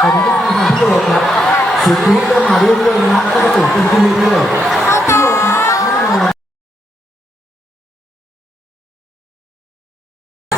ขอบคุณมากนะครับพี่โยครับสุดที่ก็มาเรื่อยๆนะก็จะตื่นเต้นขึ้นเรื่อยๆพี่โยครับแน่น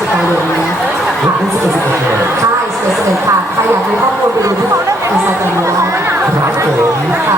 สกายเลยนะแล้วเป็นสเปซสเปซเลยใช่สเปซสเปซค่ะใครอยากรู้ข้อมูลไปดูที่อินสตาแกรมเราครับผมพี่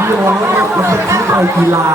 โยเราเป็นทั้งไปกีฬา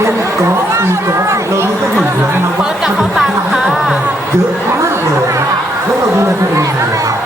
เล่นกอล์ฟตีกอล์ฟเรารู้กันอยู่แล้วนะครับว่าเป็นกีฬาที่ออกเยอะมากเลยแล้วเราดูแลตัวเองยังไงครับเอาจร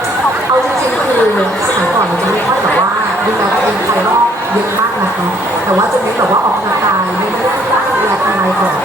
ิงๆก็ คือสมัยก่อนมันจะไม่ค่อยแบบว่าดูแลตัวเองภายนอกเยอะมากนะคะแต่ว่าจะเน้นแบบว่าออกกำลังกายไม่ได้ร่างดูแลภายในก่อน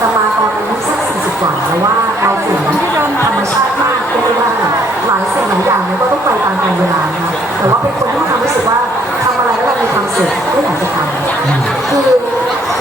จะมาตอนอายุสักสี่สิบกว่าแล้วว่าเราถึงธรรมชาติมากก็ไม่ได้หลายสิ่งหลายอย่างเนี่ยก็ต้องไปตามกาลเวลานะคะแต่ว่าเป็นคนที่ทำรู้สึกว่าทำอะไรแล้วเรามีความสุขก็อยากจะทำคือ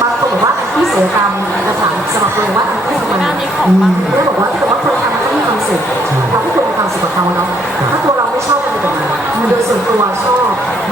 บางคนบอกว่าที่เสียกรรมจะถามสำหรับตัวเองว่าไม่ทำไมไม่บอกว่า ถ้าตัวเราไม่ชอบอะไรแบบนั้นโดยส่วนตัวชอบ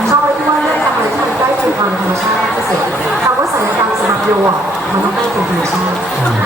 ชอบอะไรที่ว่าเลือกทำอะไรที่มันใกล้เคียงความธรรมชาติที่สุดคำว่าศัลยกรรมสำหรับโยอะมันต้องใกล้เคียงธรรมชาติ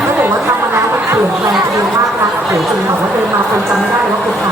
ถ้าเกิดว่าทำมาแล้วมันเปลี่ยนแปลงตัวมากนะโอ้จนแบบว่าเดินมาคนจำไม่ได้ว่าเป็นใคร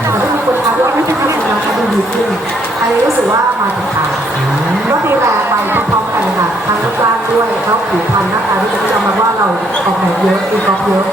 แต่ถ้ามีคนทักว่าไม่ใช่ทำงานเขาดูดีขึ้นอันนี้รู้สึกว่ามาถึงทางก็ดูแลไปพร้อมๆกันค่ะทั้งรูปร่างด้วยแล้วผิวพรรณหน้าตาที่จะจำมาว่าเราออกแบบเยอะตีกอเยอะ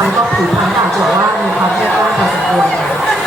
มันก็ผิวพรรณอาจจะว่ามีความแยกกว้างพอสมควร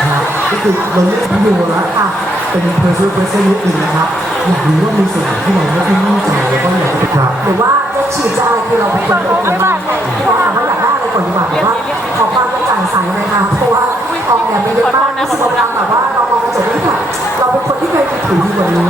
ครับก็คือเราเลือกพี่โยแล้วค่ะ เป็นเพอร์เซอร์เพอร์เซอร์นิดนึงนะครับอยากรู้ว่ามีส่วนไหนที่เราไม่ค่อยมั่นใจแล้วก็อยากจะครับหรือว่าจะฉีดจะอะไรคือเราเป็นคนโอเคมากที่เราถามว่าอยากได้อะไรก่อนดีกว่าหรือว่าขอความกระจ่างใสเลยค่ะเพราะว่าออกแบบไปเยอะมากนะสมมติเราแบบว่าเรามองกระจกนี่ค่ะเราเป็นคนที่เคยมีผิวดีกว่านี้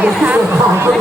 นนักการเงินที่ของคุณ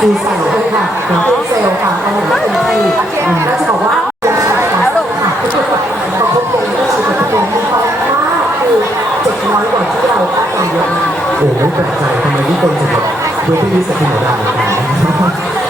คือเซลล์ด้วยค่ะเป็นเซลล์ค่ะอันนี้เป็นที่แล้วจะบอกว่าเป็นชายค่ะค่ะประคบเป็นที่สุดประคบเป็นของมากคือเจ็ดน้อยกว่าที่เราคาดการณ์เยอะมากโอ้โหแปลกใจทำไมทุกคนถึงแบบเวทีนี้สกินหัวได้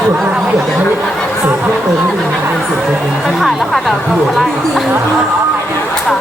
หัวได้ที่อยากจะให้เสียงเพิ่มเติมนิดนึงในเสียงเพลงที่ถ่ายแล้วค่ะแต่พี่โยคนไล่ได้จริงๆนะคะคือเป็นเป็นที่เราเพิ่งเอาไปทำอะไรก็ จะ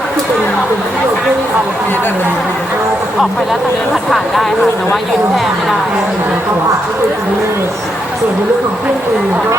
ออกไปแล้วแต่เดินผ่านๆได้ค่ะแต่ว่ายืนแช่ไม่ได้ก็ฝากที่คุยกันเลยส่วนในเรื่องของเครื่องมือก็ต้อง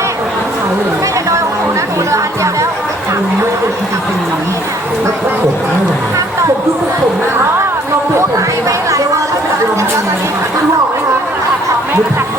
ใช้อยู่ไม่เป็นโดยของคุณนะคุณอันเดียวแล้วมันไม่เป็นจริงๆแล้วก็ผมได้เลยผมคือผมผมนะคะลองผมผมเองเรียกว่าลองจริงนะคะคุณบอกไหมคะ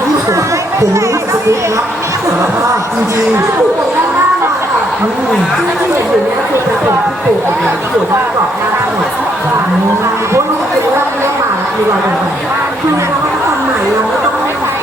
นี่ผมผมรู้จากสคริปต์ครับสารภาพจริงที่ปลูกผมด้านหน้ามาค่ะๆ อืมที่ที่เห็นอยู่นี่ยคือเป็นผมที่ปลูกออกมาที่อยู่ด้านกรอบหน้าทั้งหมดเพราะนี่เป็นเรื่องเรื่องมามีรอยแบบไหนคือเราก็ทำใหม่เราก็ต้องไม่ต้อง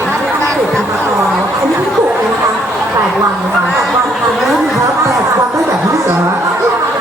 ปลูกเป็นตะกอนอันนี้ที่ปลูกเลยนะคะแปดวันนะคะแปดวันทำได้นั่นไหมครับแปดวันได้แบบนี้เหรอฮะ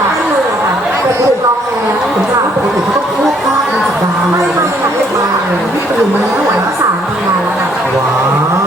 ได้เลยค่ะเป็นปลูกลองแอร์ผมทราปกติเขาต้องควบข้ามเป็นสัปดาห์เลไม่ไม่ค่ะไม่มาเลยที่ตื่นมาแล้ววันที่สามทำงาแล้วค่ะว้า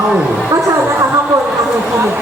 วก็เชิญนะคะข้างบนทางคลินิก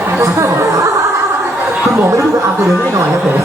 ค่ะคุณหมอไม่ได้ดูอาตัวเดียวแน่นอนครับผม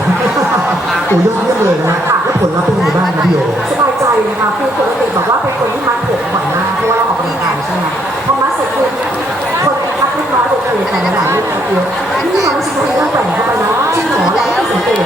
โอ้ยอดเยี่ยมเลยนะฮะแล้วผลลัพธ์เป็นยังไงบ้างครับพี่โยสบายใจเลยค่ะคือปกติบอกว่าเป็นคนที่มัดผมก่อนหน้าเพราะว่าเราออกกำลังกายใช่ไหมพอมัดเสร็จคือคนทักเรียบร้อยโอเคแต่หลายๆเรื่องเยอะนี่เรารู้สึกว่าเราแบ่งเข้าไปนะจริงเหรอแล้วก็สังเกต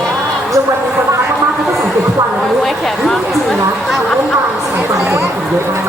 จนวันนี้คนทักมากๆเขาก็สังเกตทุกวันเลยว่าจริงนะเรื่องงานสมัยก่อนเด็กผมเยอะมาก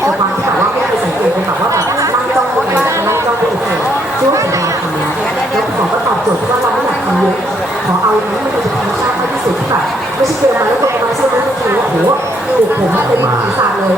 แต่บางที่แบบว่าไม่เคยสังเกตเป็นแบบว่าแบบนั่งจ้องคนนั่งจ้องคนอื่นช่วยงานทำ แล้วแล้วหมอก็ตอบโจทย์ว่าเราไม่อยากทำเยอะขอเอาอย่างนี้มันเป็นธรรมชาติที่สุดที่แบบไม่ใช่เกินมาแล้วตัวมาเชื่อไม่ได้คือว่าโอ้โหปลูกผมเป็นศีรษะเลย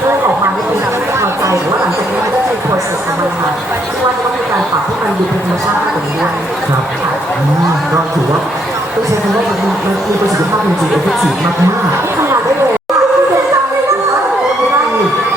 ก็เลยออกมาไม่เป็นไม่พอใจแต่ว่าหลังจากนี้มันก็จะมี process ของมันค่ะที่ว่าต้องมีการปรับให้มันดูเป็นธรรมชาติมากกว่านี้ครับอืมก็ถือว่าต้องใช้คำว่ามันมันมีประสิทธิภาพจริงๆเอฟเฟกตีฟมากมาก ทำงานได้เลยพี่เป็นใจเลยนะคะ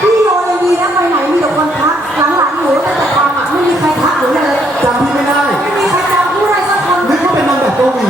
พี่โยยังดีนะไปไหนมีแต่คนทักหลังๆหนูตั้งแต่ทำอะไม่มีใครทักหนูเลย ๆจำพี่ไม่ได้ ไม่มีใครจำผู้ใดสักคน นึกว่าเป็นนางแบบเกาหลี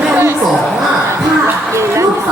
แม่ที่สองอะ ลูกส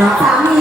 องสามี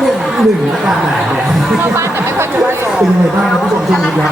หนึ่งหนึ่งละกันไหนเนี่ยเข้าบ้านแต่ไม่ค่อยเจอเป็นยังไงบ้างครับผู้ชมที่ดูแล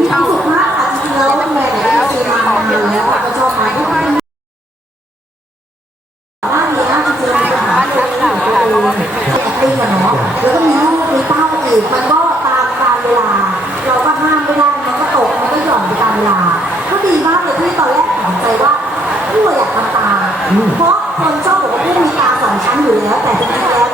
มีความสุขมากค่ะจริงๆแล้วแม่เนี่ยซีมานานแล้วก็ชอบมาที่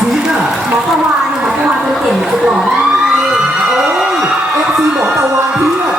ถึงสามอาทิตย์อะหมอประวานเนี่ยหมอประวานเป็นเก่งสุดหล่อมากโอ้ยเอฟซีหมอตะวันเพียบ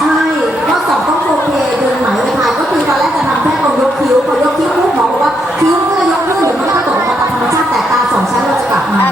ใช่ก็สองต้องโอเคเดินไหมเลยค่ะก็คือตอนแรกจะทำแค่ตรงยกคิ้วพอยกคิ้วปุ๊บหมอบอกว่าคิ้วมันก็จะยกขึ้นเดี๋ยวมันก็จะตกมาตามธรรมชาติแต่ตาสองชั้นเราจะกลับมา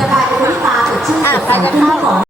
จะกลายเป็นคนที่ตาสดชื่นสดใสขึ้นเมื่อก่อ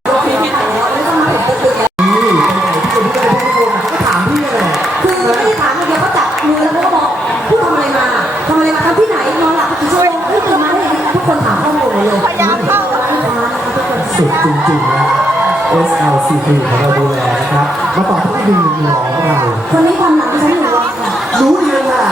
หนึ่งหนึ่งของเราคนนี้ทำหนังดิฉันหนึ่งวันค่ะรู้เองอะ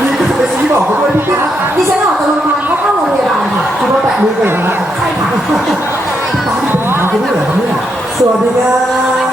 มีกระสุนซีบอกเขาด้วยพี่คะดิฉันออกจากโรงพยาบาลเขาเข้าโรงพยาบาลค่ะคุณมาแตะมือกันเหรอฮะใช่ค่ะตอนนี้เป็นหาคุณด้วยเหรอครับเนี่ยสวัสดีครับ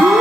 วู้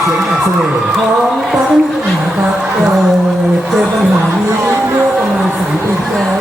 เสียงแบบเสน่ห์ของตาต้องมีปัญหาครับเอ่อเจอปัญหานี้เมื่อประมาณสามปีที่แล้ว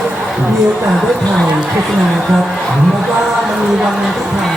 มีโอกาสได้ถ่ายโฆษณาครับแล้วก็มันมีวันหนึงที่ถ่าย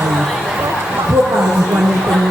ทั่วไปอีกวันหนึงเป็น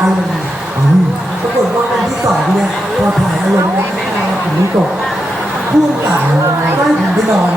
อารมณ์อืมปรากฏว่าวันที่สองเนี่ยพอถ่ายอารมณ์เนี่ยผมตกพุ่งต่างได้ผมไปนอน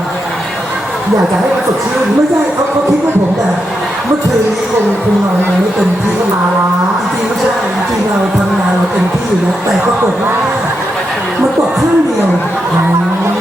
อยากจะให้มันสดชื่นไม่ใช่เขาเขาคิดว่าผมแต่เมื่อคืนนี้คงคงนอนมาไม่เต็มที่มาล้าจริงๆไม่ใช่จริงๆเราทำงานเราเต็มที่อยู่แล้วแต่ปรากฏว่ามันตกข้างเดียว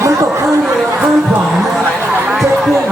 มันตกข้างเดียวข้างขวาเนี่ยเช็คเครื่อง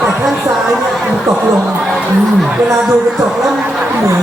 แต่ข้างซ้ายเนี่ยมันตกลงอืมเวลาดูกระจกแล้วเหมือน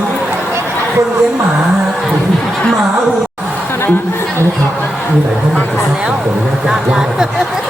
คนเลี้ยงหมาหมาหูนะครับมีหลายท่านอยากจะทราบผมอยากจะว่า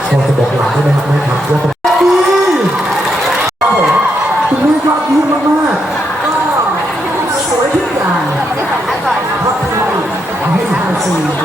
พอจะบอกหลานได้ไหมครับแม่ครับว่าเป็นนี่ครับผมคุณแม่ยอดเยี่ยมมากก็สวยทุกอย่างเพราะทำไมให้ทำจริงๆ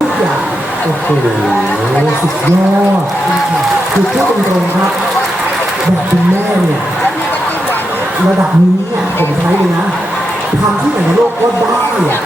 ทุกอย่างโอ้โหสุดยอดคือพูดตรงๆครับคุณแม่เนี่ย ระดับนี้เนี่ยผมใช้เลยนะทำที่ไหนในโลกก็ได้อะ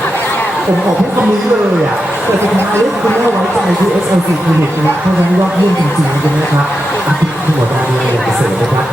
ผมออกพูดคำนี้เลยอะแต่สุดท้ายคุณแม่ไว้ใจคือ SLC Clinic นะครับเพราะฉะนั้นยอดเยี่ยมจริงๆคุณแม่ครับอะคุณหมอตาดีอยากจะเสริมนะครับ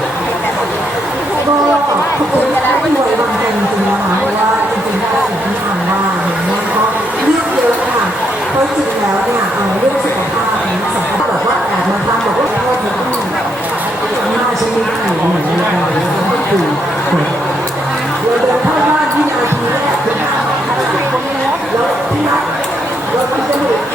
ก็ทุกคนไม่ได้วบางคนจริงๆนะคะเพราะว่าจริงๆก็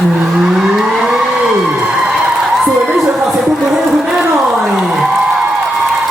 อืมสวยไม่สวยขอเสียงปรบมือให้คุณแม่หน่อย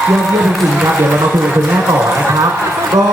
ยอดเยี่ยมจริงๆครับ เดี๋ยวเรามาคุยกับคุณแม่ต่อนะครับ ก็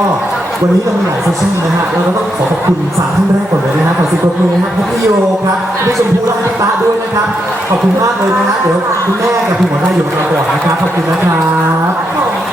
วันนี้เรามีหลายเซสชั่นนะฮะเราก็ต้องขอขอบคุณสามท่านแรกก่อนเลยนะฮะขอเสิบปรบมือนะฮะพี่โยครับพี่ชมพูและพี่ตาด้วยนะครับ ขอบคุณมากเลยนะฮะเดี๋ยวคุณแม่กับคุณหมอได้อยู่กับเราก่อนนะครับขอบคุณนะครับ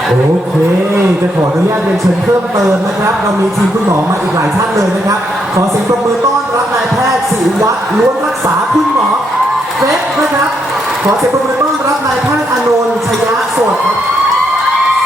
โอเค จะขออนุญาตเรียนเชิญเพิ่มเติมนะครับ เรามีทีมคุณหมอมาอีกหลายท่านเลยนะครับ ขอเสียงปรบมือต้อน สิวัตรล้วนรักษาคุณหมอเฟสนะครับ ขอเสียงปรบมือต้อนรับนายแพทย์อานนท์ชยะสด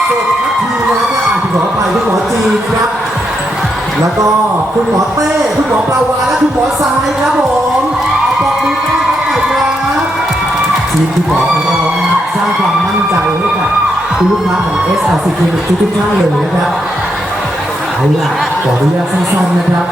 สดทัพทีนะก็อ่านคุณหมอไปคุณหมอจีนครับ แล้วก็คุณหมอเต้ คุณหมอปลาวาและคุณหมอทรายครับผมเอาปรบมือต้อนรับหน่อยครับทีมคุณหมอของเรานะฮะสร้างความมั่นใจให้กับคุณลูกค้าของ SLC Clinic ทุกๆท่านเลยนะครับเอาล่ะขออนุญาตสั้นๆนะครับ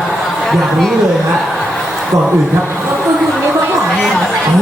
อยากรู้เลยฮะ ก่อนอื่นครับขอบคุณคุณไม่ต้องหวังเลยอ๋อ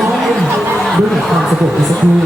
ด้วยหลักความสะดวกอีกสักครู่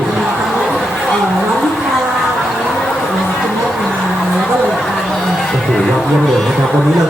เอ่อร้านที่คาราเอ่อคุณแม่มาแล้วก็เลยอ่านโอ้โหยอดเยี่ยมเลยนะครับ วันนี้เรา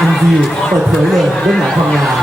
อันดีเปิดเผยเลยเรื่องไหนความงาม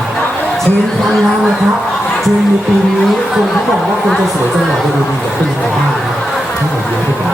เชนความงามนะครับเชนในปีนี้คนเขาบอกว่าคนจะสวยจังหวะจะดูดีแบบเป็นยังไงบ้างครับถ้าผมเรียนขึ้นมา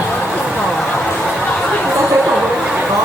ก็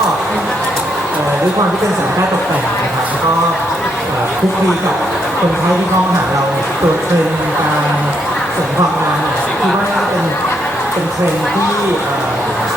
เอ่อด้วยความที่เป็นสินค้าตกแต่งนะครับแล้วก็เอ่อ คุกคีกับคนไทยที่เข้ามาหาเราตัวจเทรนการสริมความงานคิดว่าน่าจะเป็นเป็นเทรนที่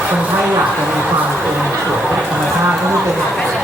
คนไทยอยากจะมีความเป็นสวยแบบธรรมชาติไม่ได้เป็น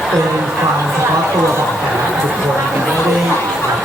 เป็นความเฉพาะตัวของแต่ละบุคคลแต่ไม่ได้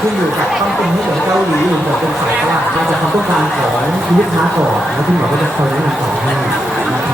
ขึ้นอยู่กับต้องเป็นให้เหมือนเกาหลีหรือเหมือนเป็นสายฝรั่งมาจากความต้องการของลูกค้าก่อนแล้วคุณหมอก็จะคอยแนะนำต่อให้นะ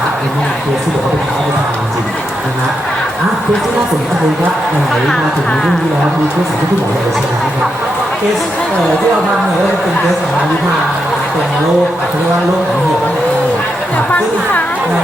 ครับในงานเคสที่บอกว่าเป็นเขาไปทำจริงนะฮะ อะเคสที่น่าสนใจครับไหนๆมาถึงเรื่องนี้แล้วมีเคสไหนที่คุณหมออยากจะแชร์ไหมครับเคสเอ่อที่เราทำเนี่ยก็จะเป็นเคสของนาฬิกาเป็นโรคเขาเรียกว่าโรคของเหตุและของเหตุซึ่งใน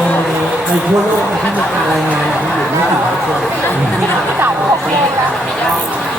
ในทั่วโลกเนี่ยที่มีการรายงานเนี่ยอยู่ไม่ถึงร้อยคน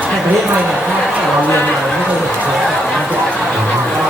ในประเทศไทยเนี่ยแค่เราเรียนมาเราไม่เคยเห็นเคสแบบนี้มาก่อ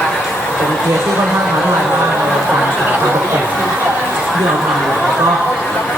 นเป็นเคสที่ค่อนข้างท้าทายมากในการสร้างความตกแต่งที่เราทำแล้วก็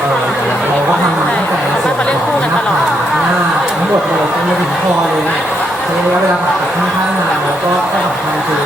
เอ่อเราก็ทำมาตั้งแต่ในส่วนของหน้าผากหน้าทั้งหมดเลยจนมาถึงคอเลยนะใช้ระยะเวลาผ่าตัดค่อนข้างนานแล้วก็ข้อสำคัญคือ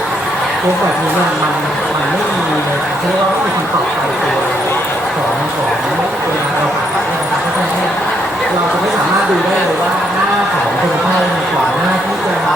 ตัวแบบนี้เนี่ยมันมันไม่มีเลยใช้เรียกว่าไม่มีคำตอบตายตัวของของเวลาเราผ่าตัดเนี่ยนะครับเพราะฉะนั้นเนี่ยเราจะไม่สามารถดูได้เลยว่าหน้าของคนไข้เนี่ยก่อนหน้าที่จะมา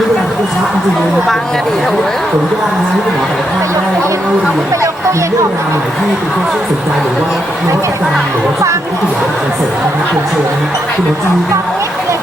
บนี่เวลาที่กระชับจริงๆเลยบังอะดิโถ่เอ้ยผมยอดนะที่คุณหมอแต่ละท่านได้ได้เล่าเรียนมีเรื่องราวไหนที่เป็นข้อสนใจหรือว่านวัตกรรมหรือว่าที่คุณหมอจะเสริมนะครับเป็นเชิญนะครับคุณหมอจีนครับ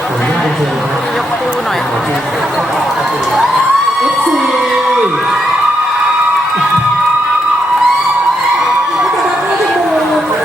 ผมยอดเป็นเชิญนะครับยกตู้หน่อยเอฟซี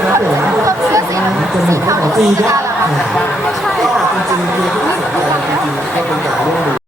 ครับผมจะหนุนหมอจีนครับก็จริงๆคือที่สนใจจริงๆก็เป็นการร่วมมือ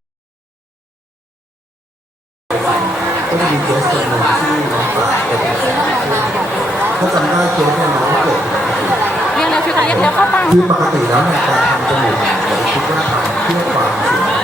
คือปกติแล้วเนี่ยการทำจมูกเนี่ยเราคิดว่าทำเพื่อความสวย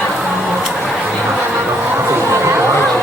นะครับปกติเนี่ยถ้าเกิดว่าเรา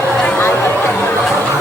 ทำแต่งเราสามารถ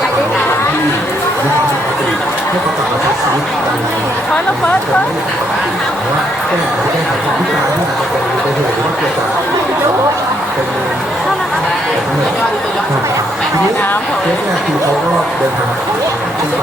ทำที่มีความปกติให้ประกอบมาใช้ชีวิตประจำวันเฟิร์สแล้วเฟิร์สเฟิร์สแต่ว่าแก้อาจจะแก้ไขความพิการที่อาจจะเป็นเป็นเหตุหรือว่าเกิดจากเป็นทีนี้เคสเนี่ยคือเขาก็เดินทางขึ้น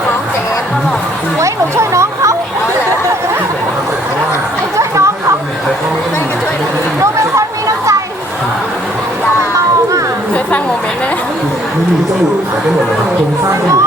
ไปเฮ้ยหนูช่วยน้อง ด้ไม่ได้หนูเป็นคนมีน้ำใจอย่าเมาอะช่วยสร้างโมเมนต์เลยไม่มีจมูกแต่ได้หมดเลยโครงสร้างจมูก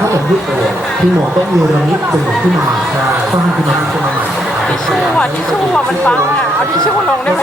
ถ้าผมยึดไปเลยคุณหมอต้องมีระมิดจมูกขึ้นมาสร้างขึ้นมาขึ้นมาใหม่ทิชชู่อะทิชชู่อะมันบังอะเอาทิชชู่ลงได้ไหม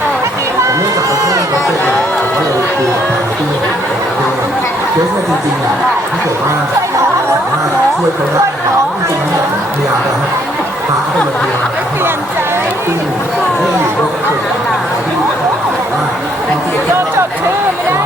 เออจริงผมเนื่องจากประเทศเราเป็นผมก็เลยดูทางที่เคสเนี่ยจริงๆอะถ้าเกิดว่าสามารถช่วยเขาได้จริงๆเนี่ยพยายามจะ พาเขาไปโรงพยาบาลเปลี่ยนใจซึ่งได้อยู่ด้วยก็เกิดการวิ่งว่าโยมจดชื่อไม่ได้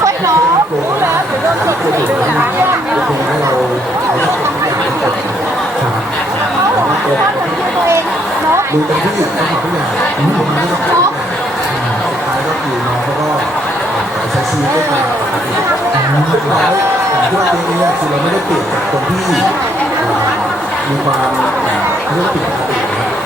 ช่วยน้องรู้แล้วหรือโยมจดชื่อหรืออะไรไม่ได้เราดูเป็นที่องทุกอย่างผมไม่ต้องสุดท้ายก็คือน้องเขาก็ใช้ชีวิตได้ตามย่าที่าเนเนี่ยคือเราไม่ได้เปลี่ยนจากคนที่ มีความเรื่องผิดปกติ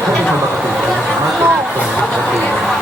ถ้าเป็นคนปกติสามารถเป็นคนปกติ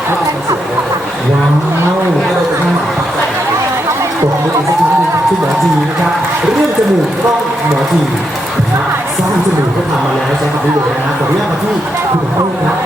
ถ้าเป็นเสียได้ว้าวนี่เราเป็นหมอปักใจตบมืออีกสักครั้งหนึงที่หมอจีนะครับเรื่องจมูกต้องหมอจีนะสร้างจมูกก็ทำมาแล้วใช้คำนี้เลยนะครับขออนุญาตมาที่คุณต้นครับ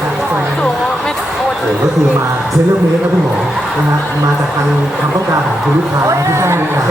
สูงไม่โอนโอ้ก็คือมาเชิญเรื่องนี้ครับคุณหมอนะฮะมาจากทางความต้องการของคุณลูกค้าที่สร้างลูกค้า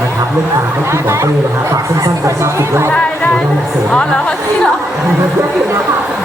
นะครับเรื่องการก็คุณหมอเต้นะครับฝากสั้นๆกระชับสุดยอดได้ได้เดี๋ยวเราอยากเสริมอ๋อแล้วเขาที่เหรอ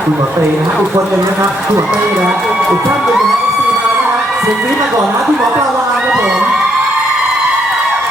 คุณหมอเต้นะฮะอีกคนหนึ่งนะครับคุณหมอเต้นะฮะอีกท่านหนึ่งนะฮะเอฟซีมาแล้วนะฮะเสียงนี้มาก่อนนะคุณหมอปลาวานครับผม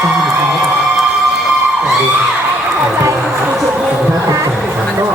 ฟังหน่อยครับสวัสดีครับสวัสดีครับสวัสดีครับตกแต่งครับก็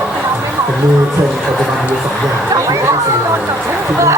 ผมมีเทรนด์ปัจจุบันมีสองอย่างที่เป็นเทรนด์ที่ว่านั่นคือว่า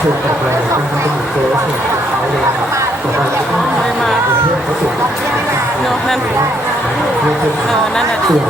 เทรนด์ต่อไปเนี่ยเป็นการเป็นเฟสเนี่ยเขาเลยครับต่อไปจะต้องมาประเทศเขาสูงโนนั่นเเพื่อเป็นเออนั่นน่ะส่วน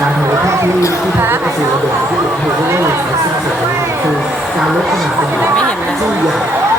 การทำให้ที่ที่ทำให้สื่อระบบที่ผมเรียกว่าลักษณะเสริมคือการลดขนาดเป็นที่ใหญ่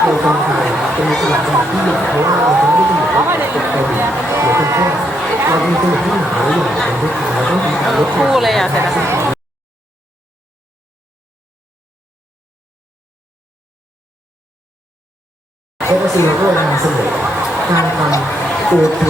ในกองถ่ายเป็นขนาดขนาดที่ใหญ่เพราะว่าเราจะไม่ได้กำหนดว่าเป็นเต็มหรือเป็นแค่เรามีตัวที่หนาหรือใหญ่เป็นที่เราต้องทำการลดคู่เลยอะเสร็จแล้ว เอฟซีเราก็ลยนำเสนอการทำตัวเท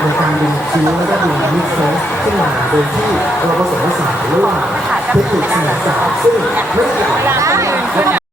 ในการดึงคิ้วแล้วก็ดึงมิดเฟสขึ้นมาโดยที่เราผสมผสานระหว่างเทคนิคสมัยเก่าซึ่งไม่ได้เกี่ยวกับ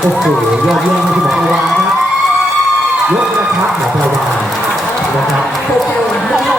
โอ้โหยอดเยี่ยมครับคุณหมอประวานครับยกกระชับหมอประวานนะครับ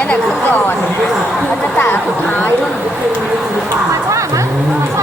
นั่นน่ะดิอันนี้เนี่ยคือก่อนมันจะจ่าสุดท้ายเรื่องนี้คือวิธีหรือเปล่า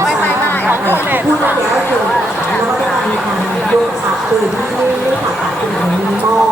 ไม่ไม่ไม่ของพี่เนี่ยพูดมาแล้วคือแล้วก็จะมีการโยกขาโดยที่ไม่ไม่ผ่าตัดเป็นของมินิมอล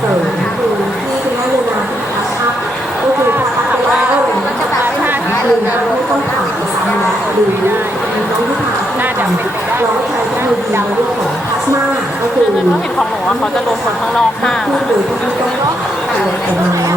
เสริมคือที่คุณแม่เรียนมาที่ทัชอัพก็คือผ่าตัดไปแล้วหรือมันจะแบบท่านี้หเรารือจะเรารู้ไม่ต้องผ่าอีกซ้ำแล้วหรือมีน้องที่ผ่าน่าจะเป็นไปได้เราก็ใช้เทคโนโลยีในเรื่องของพลาสมาก็คือคือเขาเห็นของหนูว่าเขาจะรวมคนข้างนอกห้าพูดเลยที่ไม่ต้องอะไรแต่มาแล้ว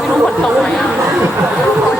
ไม่รู้คนตรงไหม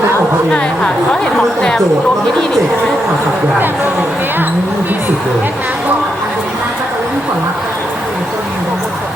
ไม่ออกมาเองใช่ค่ะเขาเห็นของแจมรวมที่นี่นี่เจ็บแค่ผ่าตัดใหญ่แจมรวมตรงเนี้ยอืมที่สุดเลยก็อันนี้น่าจะเป็นเรื่องของรักเป็นต้นนะ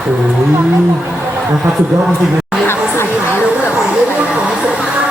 โอ้ยนะครับสุดยอดจริงๆนะการสื่อสารเราก็แต่เรื่องของสุขภาพ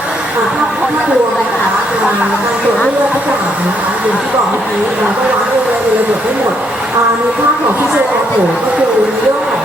ภาพครอบครัวนะคะการตรวจเลือดทุกอย่างนะคะอย่างที่บอกเมื่อกี้เราก็ล้างเองเลยระเบียบไม่หมดในภาพของที่เจอแอนโถก็คือเรื่องของ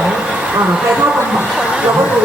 ไกด์ภาพบำบัดเราก็ดู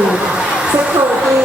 เซ็กโซโลจี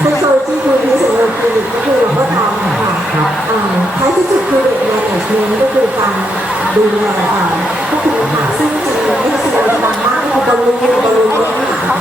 เซ็กโซโลจีคือพิเศ ษเราคลินิกก็คือเราก็ทำค่ะครับท้ายที่สุดคือเด็กแมネจเมนต์ก็คือการดูแลผู้คุมอาหารซึ่งจริงๆไม่ใช่สิ่งที่ดังมากคือบอลลูนบอลลูนนะคะ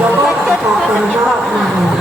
แล้วก็พอเป็นก็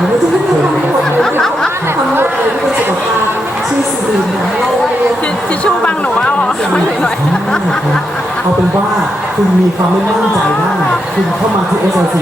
ไม่ใช่ที่ทำหมดเลยทำหมดเลยที่เป็นสุขภาพชื่อซีดีนะเราทิชชู่บังหนูเอาไม่หน่อยหน่อยเอาเป็นว่าคุณมีความไม่มั่นใจด้านไหนคุณเข้ามาที่ SLC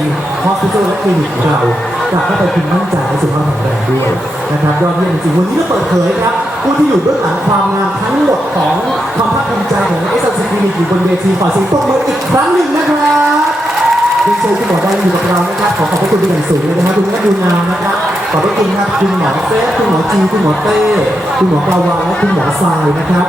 Hospital และคลินิกของเรา กลับเข้าไปคุณมั่นใจในสุขภาพแข็งแรงด้วยนะครับยอดเยี่ยมจริงวันนี้เราเปิดเผยครับผู้ที่อยู่เบื้องหลังความงามทั้งหมดของความภาคภูมิใจของ SLC คลินิกอยู่บนเวทีขอเสียงปรบมืออีกครั้งหนึ่งนะครับเรียนเชิญคุณหมอได้อยู่กับเรานะครับขอขอบพระคุณเป็นอย่างสูงเลยนะครับคุณแม่ดูงามนะครับขอบพระคุณครับคุณหมอเฟสคุณหมอจีคุณหมอเต้คุณหมอปาวาและคุณหมอทรายนะครับ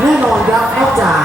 แน่นอนครับนอกจาก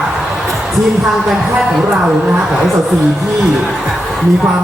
ทีมทางการแพทย์ของเรานะฮะของ s อ c ที่มีความ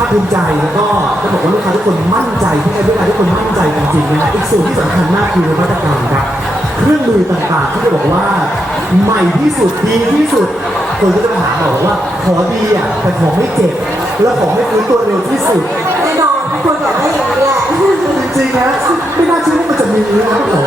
ภาคภูมิใจแล้วก็ต้องบอกว่าลูกค้าทุกคนมั่นใจที่ให้ลูกค้าทุกคนมั่นใจจริงๆนะฮะอีกส่วนที่สำคัญมากคือนวัตกรรมครับเครื่องมือต่างๆที่จะบอกว่า ใหม่ที่สุดดีที่สุดคนก็จะมาถามบอกว่าขอดีอะแต่ขอไม่เจ็บและขอให้ฟื้นตัวเร็วที่สุดแน่นอนทุกคนอยากได้อย่างนี้แหละจริงๆนะไม่น่าเชื่อว่ามันจะมีนะหรอ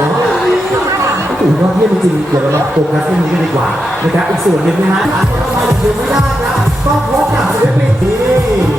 ถือว่าเยี่ยมจริงๆเดี๋ยวเรามาโฟกัสเรื่องนี้กันดีกว่านะครับอีกส่วนหนึ่งนะฮะอาจจะมาอย่างเดียวไม่ได้นะต้องพบกับศิลปินที่นี่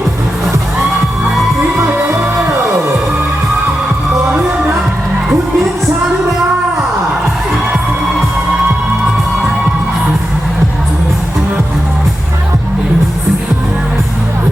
คุณมิ้นท์ชาลิดา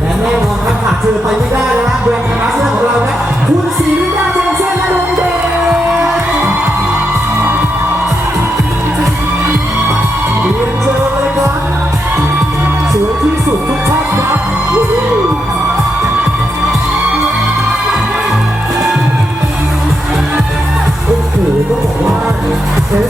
และแน่นอนครับขาดเธอไปไม่ได้นะฮะแบรนด์มาสเตอร์ของเรานะคุณศิริ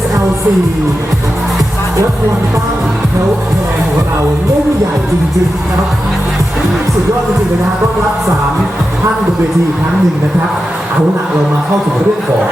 SLC และควอนตัมเฮลท์แคร์ของเราเล่นใหญ่จริงๆครับสุดยอดจริงๆเลยนะก็รับสามท่านบนเวทีอีกครั้งหนึ่งนะครับเอาหนักเรามาเข้าถึงเรื่องของ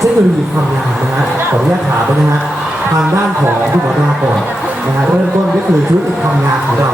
เทคโนโลยีความงามนะฮะขออนุญาตถามนะฮะทางด้านของคุณหมอดาก่อนนะฮะเริ่มต้นก็คือธุรกิจความงามของเรา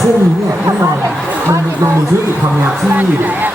ช่วงนี้เนี่ยแน่นอนมันมันมีธุรกิจความงามที่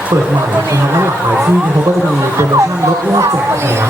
เปิดใหม่นะฮะและหลากหลายที่เขาก็จะมีโปรโมชั่นลดแลกแจกแถม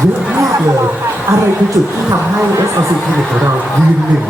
เยอะมากเลย อะไรคือจุดที่ทำให้ SLC Clinic ของเรายืนหนึ่ง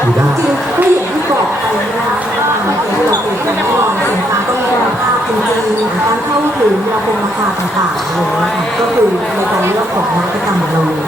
อยู่ได้ จริงก็อย่างที่บอกไปนะคะที่เราเป็นการลองสินค้าก็มีคุณภาพจริงๆการเข้าถึงเราคงราคาต่างๆเลยก็คือในการเลือกของนวัตกรรมของเราเลย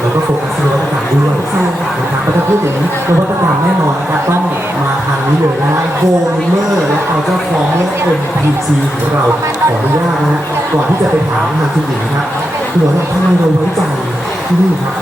แล้วก็โฟกัสนวัตกรรมด้วยใช่ค่ะนะครับก็ถ้าพูดถึงนวัตกรรมแน่นอนนะครับต้องมาทางนี้เลยนะฮะโกลเมอร์และเอาเจ้าฟองเมอร์ MPG ของเราขออนุญาตนะฮะก่อนที่จะไปถามทางคุณหญิงนะครับเหรอทำไมเราไว้ใจที่นี่ครับ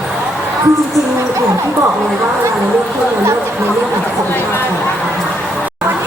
คือจริงๆอย่างที่บอกเลยว่าเราเลือกเที่ยวเราเลือกในเรื่องของสุขภาพก่อนนะคะ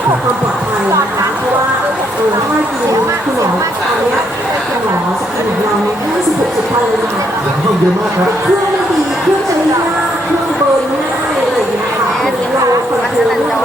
ความปลอดภัยนะคะเพราะว่าเออถ้าดีคุณหมอตอนนี้คุณหมอสกินของเราเนี่ยห้าสิบหกสิบพันเลยนะคะอย่างที่เยอะมากครับเครื่องดีเครื่องใช้ยากเครื่องเบิร์นง่ายอะไรอย่างเงี้ยค่ะเราคอนโทรลเรื่อง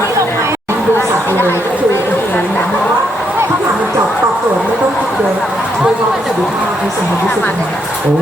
ไม่ได้ จบตอบโจทย์ไม่ต้องคิดเลยโดยเฉพาะประสิทธิภาพในสมัยที่สุดโอ้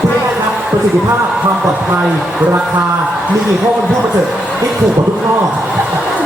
พูดง่ายๆครับประสิทธิภาพความปลอดภัยราคา มีกี่ข้อมันพูดมาเถอะนี่ถูกกว่าทุกข้อ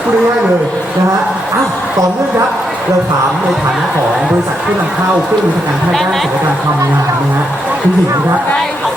พูดง่ายเลยนะฮะอะต่อเนื่องครับเราถามในฐานะของบริษัทผู้นำเข้าเครื่องมือทางการแพทย์ด้านศัลยกรรมทำงานนะฮะคุณหญิงครับ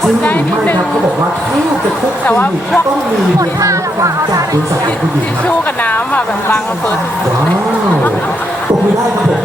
จริงหรือไม่ครับเขาบอกว่าแทบจะทุกคลินิกต้องมีบริการรับปรจากบริษัทของคุณหญิงทิชชู่กับน้ำอะแบบบางเฟิร์สว้าว ตกไม่ได้ครับผม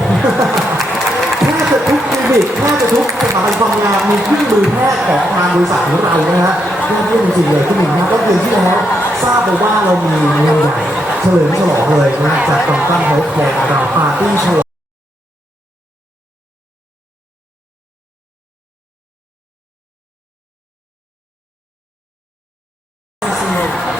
แค่จะทุกคลินิกแค่จะทุกสถาบันความงามมีเครื่องมือแพทย์ของทางบริษัทของเรานะฮะยอดเยี่ยมจริงๆเลยคุณหญิงครับก็เดือนที่แล้วทราบไปว่าเรามีงานใหญ่เฉลิมฉลองเลยนะจากกองตั้งเฮลท์แคร์เราปาร์ตี้ฉลอง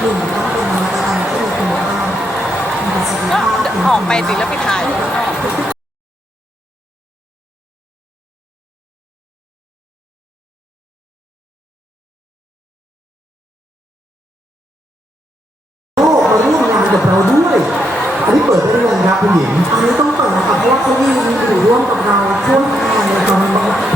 หนึ่งต้องเป็นนวัตกรรมา ก็ออกไปสิแล้วไปถ่าย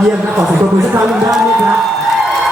เยี่ยมนะขอเสียงปรบมือสักครั้งหนึ่งได้ไหมครับ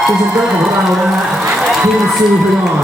คุณเซนเตอร์ของเรานะฮะคุณซีมยอง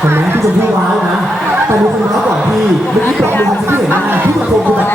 คนนี้ที่จะพูดว้าวนะแต่มีคนว้าวก่อนพี่เมื่อกี้ปรบมือที่เห็นหน้าที่ตะโกนคือแบบ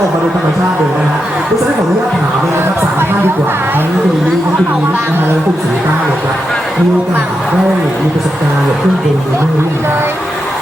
ออกมาเป็นธรรมชาติเลยนะฮะเพราะฉะนั้นขออนุญาตถามเลยนะครับสามท่านดีกว่าทั้งคุณลิลลี่ทั้งคุณมิ้นท์นะฮะและคุณสีต้าเลยครับมีโอกาสได้มีประสบการณ์กับเครื่องดนตรีเรื่องนี้ไหมเลย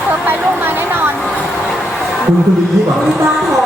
เธอไปลูกมาแน่นอน คุณคุณลิลลี่บอกมีตาทอ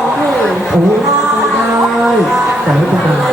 งอยู่ โอ้ยได้แต่ไม่เป็นไร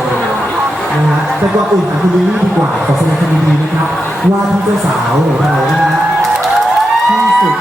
นะฮะแต่ก่อนอื่นถามคุณลิลลี่ดีกว่าขอแสดงความยินดีนะครับ ว่าที่เจ้าสาวของเรานะฮะที่สุด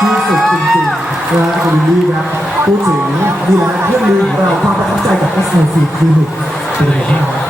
ที่สุดจริงๆนะคุณลิลลี่ครับพูดถึงนี่แหละเครื่องมือของเราความประทับใจกับ s อ c คลินิกเป็นยังไงบ้าง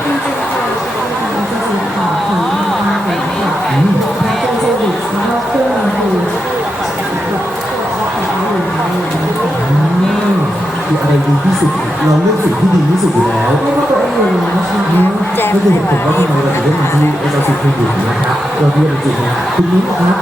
ดีที่สุด เราเลือกสิ่งที่ดีที่สุดอยู่แล้วเรียกว่าตัวเองอยู่แล้วนะคะไม่คือเหตุผลว่าทำไมเราถึงได้มาที่ s อ c คลินิกนะครับเราเรียนจริงๆนะคุณมิ้นครับ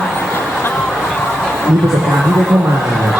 มีประสบการณ์ที่ได้เข้ามา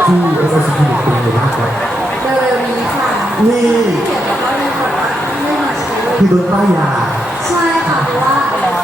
ที่ s อ c คลินิกเป็นยังไงบ้างครับเร็วๆนี้ค่ะนี่เกี่ยวกับว่ามีคนว่าไม่มาใช้เลยคือโดนป้ายยาใช่ค่ะเพราะว่า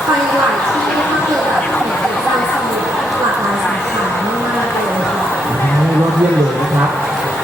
ไปหลายที่มากเลยแบบการสมุดหลากหลายสาขามากเลยค่ะยอดเยี่ยมเลยนะครับ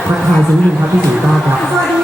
ทักทายสักนิดนึงครับพี่สีต้าครับ สวัสดี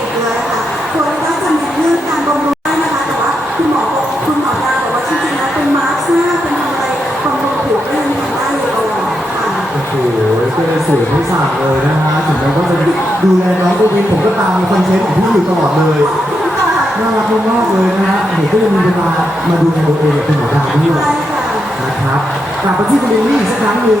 กลับไปที่บริเวณนี้สักครั้งหนึ่ง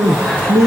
มี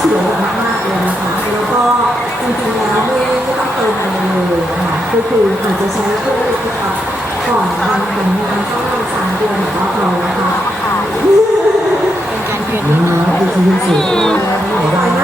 เสียงแบบมากๆเลยนะคะ แล้วก็จริงๆแล้วไม่ไม่ต้องเติมอะไรเลยนะคะก็คืออาจจะใช้เครื่องเล็กๆก่อนทำเป็นการช่องสามเดือนของเราเรานะคะเป็นการเปลี่ยนแปลงที่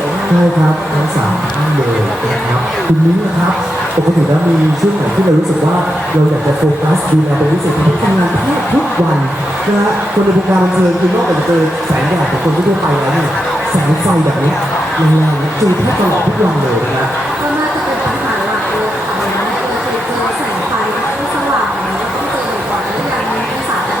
วยมากใช่ครับทั้งสามท่านเลยนะครับคุณมิ้นนะครับ ปกติแล้วมีช่วงไหนที่เรารู้สึกว่าเราอยากจะโฟกัสดูแลเป็นพิเศษเพราะทำงานแทบทุกวันนะฮะคนในวงการบันเทิงคือนอกจากจะเจอแสงแดดของคนทั่วไปแล้วเนี่ยแสงไฟแบบนี้แรงๆเจอแทบตลอดทุกวันเลยนะก็น่าจะเป็นปัญหาหลักเลยค่ะวันนั้นเราเคยเจอแสงไฟที่สว่างอย่างนี้ต้องเจอบ่อยๆแล้วอย่างนี้สาจะเ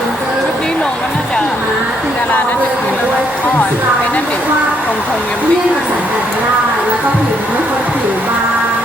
ป็นเจอชุดนี้ลงก็น่าจะนะที่ดาเราราน่าเลจะยถือด้วยอ๋อไอ้นั่นเด็ก ว่า ทงทงยังไม่เลี่ยงแสงแดดไม่ได้แล้วก็ผิวไม่ควรผิวบาง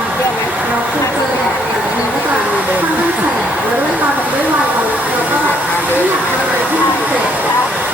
เราเคยเจอแดดอย่างนี้ก็จะค่อนข้างแสบแล้วเวลามันด้วยวัยเราเราก็แบบไม่อยากทำอะไรที่มันเจ็บ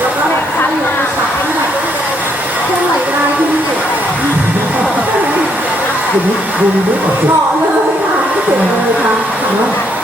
แล้วก็แบบถ้าอยู่ในช็อปก็แบบแค่ไหลได้ที่นี่วันนี้วันนี้ไม่ออกเจ็บเหมาะเลยค่ะไม่ เจ็บเลยค่ะ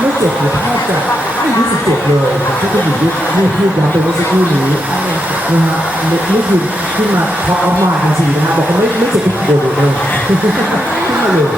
ไม่เจ็บหรือแทบจะไม่รู้สึกเจ็บเลยนะครับที่คุณหญิงพูดพูดย้ำไปเมื่อสักครู่นี้นะฮะนี่คือขึ้นมาพอเอามาทันทีนะฮะบอกว่าไม่ไม่เจ็บที่โดนเลยขึ้นมาเลย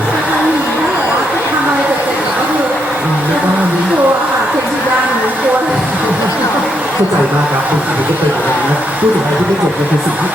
ไม่ว่ามีตัวค่ะเข็มฉีดยาหนูกลัวเลยเข้าใจมากครับคุณหญิงก็เป็นแบบนี้นะพูดถึงอะไรที่ไม่จบมันคือสิ่งที่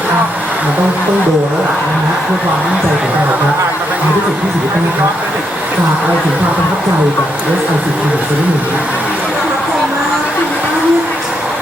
มันต้องต้องโดนแล้วล่ะนะฮะเพื่อความมั่นใจของเราครับเอาที่สุดที่สุดที่ครับ ฝากอะไรถึงความประทับใจแบบ S I C T หนึ่งสักนิดหนึ่งนะประทับใจมากคือป้าเนี่ย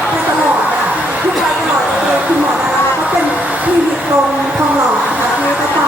ไปตลอดอะคือไปตลอดเลยคือหมอดาราก็เป็นคลินิกตรงทองหล่อนะคะที่ก็ไป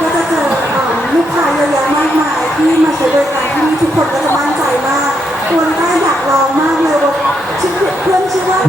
ก็จะเจอลูกค้าเยอะแยะมากมายที่มาใช้บริการที่นี่ทุกคนก็จะมั่นใจมากตัวนี้ก็อยากลองมากเลยว่าชื่อเพื่อนชื่อว่า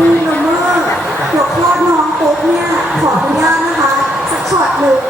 วีเลเมอร์เดี๋ยวคลอดน้องปุ๊บเนี่ยขออนุญาตนะคะสักช็อตหนึ่ง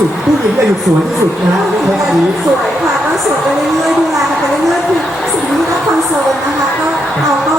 สุดผู้หญิงอายุสวยที่สุดนะฮะในเทปนี้สวยค่ะก็สวยไปเรื่อยๆดูแลกันไปเรื่อยๆคือสิ่งที่ก็คอนเซิร์นนะคะก็เราก็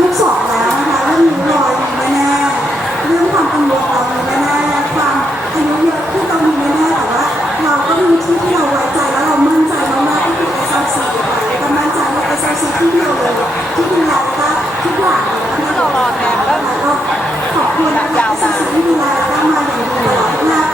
ลูกสองแล้วนะคะเรื่องนิ้วรอยมีแน่ๆเรื่องความกังวลเรามีแน่ๆความอายุเยอะขึ้นเรามีแน่ๆแต่ว่าเราก็มีที่ที่เราไว้ใจแล้วเรามั่นใจมากๆที่คือ SLC ค่ะแล้วก็มั่นใจว่า SLC ที่เดียวเลยที่ดูแลแล้วก็ทุกอย่างเลยนะคะเรารอแล้วก็ขอบคุณนะคะ SLC ที่ดูแลแล้วก็มาอย่างดีตลอดห้าปีแล้วก็ประ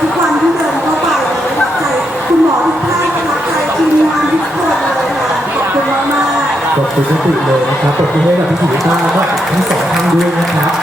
ทุกวันที่เดินเข้าไปเลยระทับใจคุณหมอทุกท่านประทับใจทีมงานทุกคนเลยค่ะขอบคุณมากๆขอบคุณทุกติเลยนะครับขอบคุณให้กับพี่สิริต้าแล้วก็ทั้งสองท่านด้วยนะครับ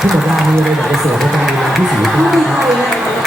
ที่หมดงานมีอะไรอยากจะเสริมในการดูแลพี่สิริต้า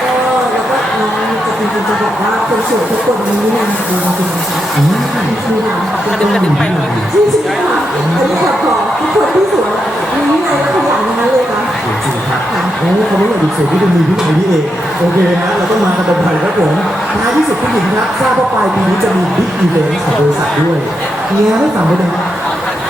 น้องจะจริงๆจะบอกว่าคนสวยทุกคนนี้เนี่ยเราจริงๆนะคะคือหลังกระดึ๊บกระดึ๊บไปเลยที่จริงๆค่ะอันนี้ขอขอทุกคนที่สวยมีวินัยและขยันทั้งนั้นเลยนะจริงๆครับโอ้เขาไม่อยากดูเสียที่เป็นมีพี่ไอนี่เองโอเคฮะเราต้องมากันเป็นไทยครับผมท้ายที่สุดผู้หญิงครับทราบว่าปลายปีนี้จะมีบิ๊กอีเวนต์ของบริษัทด้วยเฮียให้ฟังด้วยนะ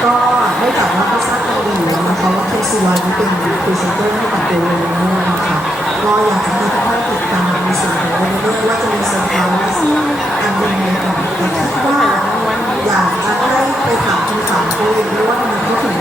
ก็ได้กลับมาก็ทราบกันดีแล้วนะคะว่าเคสุวรรณเป็นพรีเซนเตอร์ให้กับตัวเองนะ ส่วนของวันนี้ด้วยว่าจะมีเซอร์ไพรส์กันยังไงต่อคิดว่าอยากจะได้ไปถามคุณสามคนเองด้วยว่ามันถึง